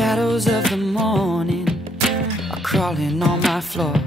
shadows of the morning are crawling on my floor.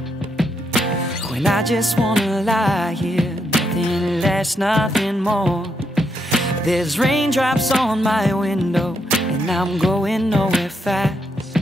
When I just wanna lie here, nothing less, nothing more. There's raindrops on my window, and I'm going nowhere fast.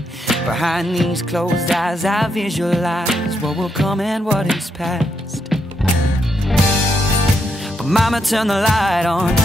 Behind these closed eyes, I visualize what will come and what is past. But Mama, turn the light on.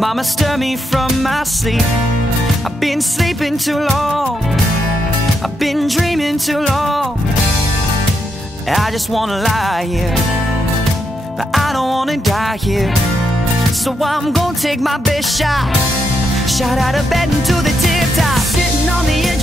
Mama, stir me from my sleep. Been sleeping too long. I've been dreaming too long. I just wanna lie here, but I don't wanna die here. So I'm gonna take my best shot. Shot out of bed into the tip top, sitting on the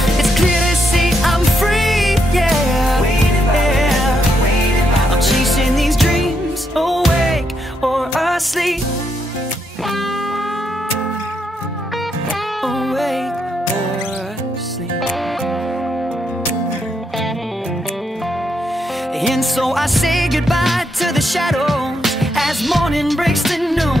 And so I say goodbye to the shadows as morning breaks to noon.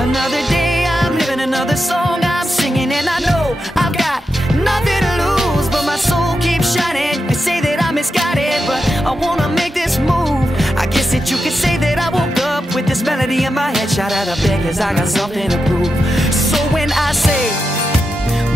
Another day I'm living another song I'm singing, and I know I've got nothing to lose, but my soul keeps shining. You say that I'm misguided, but I wanna make this move. I guess that you could say that I woke up with this melody in my head, shot out of bed, cause I got something to prove. So when I say,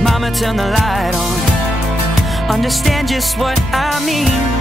Mama, turn the light on. Understand just what I mean.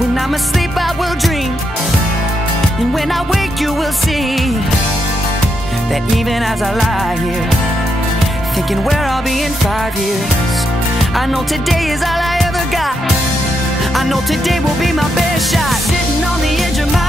When I'm asleep, I will dream. And when I wake, you will see that even as I lie here, thinking where I'll be in five years, I know today is all I ever got. I know today will be my best shot. Sitting on the edge of my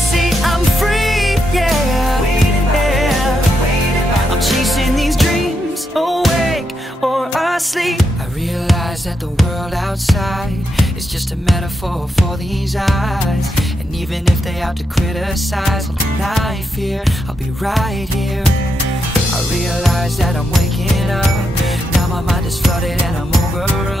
world outside is just a metaphor for these eyes. And even if they out to criticize, I'll deny fear, I'll be right here. I realize that I'm waking up. Now my mind is flooded and I'm overrun.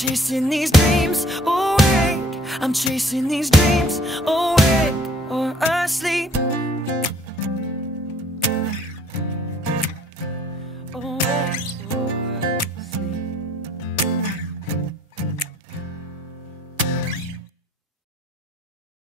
Chasing these dreams awake. I'm chasing these dreams awake or asleep.